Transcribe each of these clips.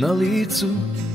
Na licu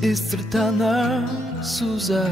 iscrtana suza.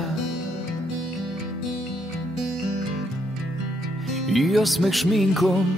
I osmeh šminkom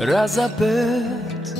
razapet.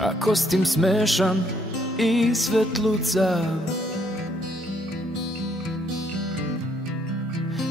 A kostim smešan i svetlucav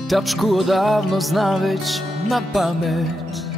Tačku odavno zna već na pamet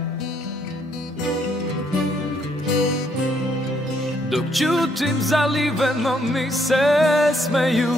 čutim zaliveno mi se smeju.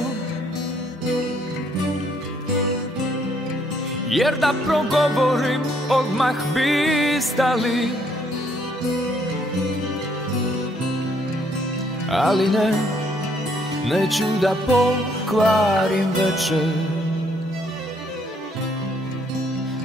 Jer da progovorim odmah bi stali. Ali ne, neću da pokvarim večer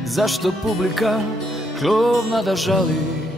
Zašto publika klovna da žali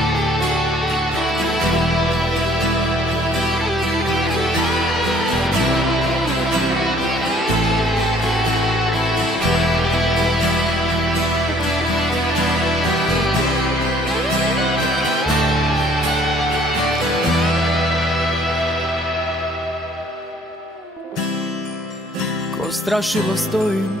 Ko strašilo stojim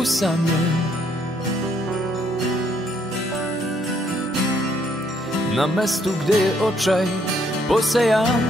usamljen Na mestu gdje je očaj posejan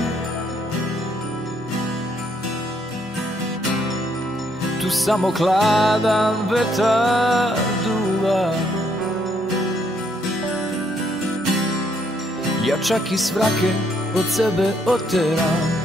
Tu samo hladan vetar duva Ja čak i svrake od sebe oteram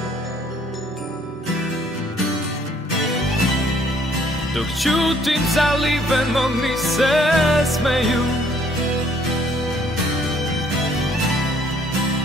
Dok čutim zaliveno mi se smeju.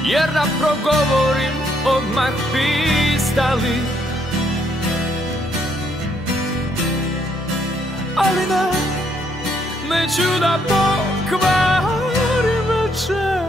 Jer da progovorim odmah pistali. Ali ne, neću da pokvarim večer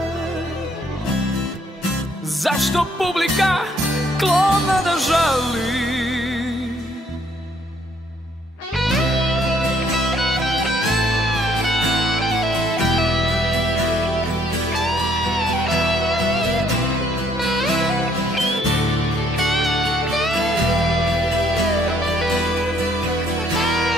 Zašto publika klona da žali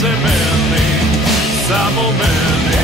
se meni, samo meni.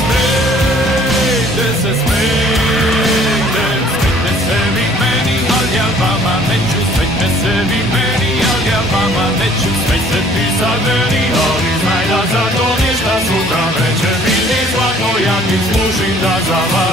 Smejte se, smejte, smejte se vi meni, ali ja vama neću. Smejte se vi meni, ali ja vama neću. Smej se ti za meni, ali znaj da za to ništa sutra neće biti. Zlatno ja ti služim da za vas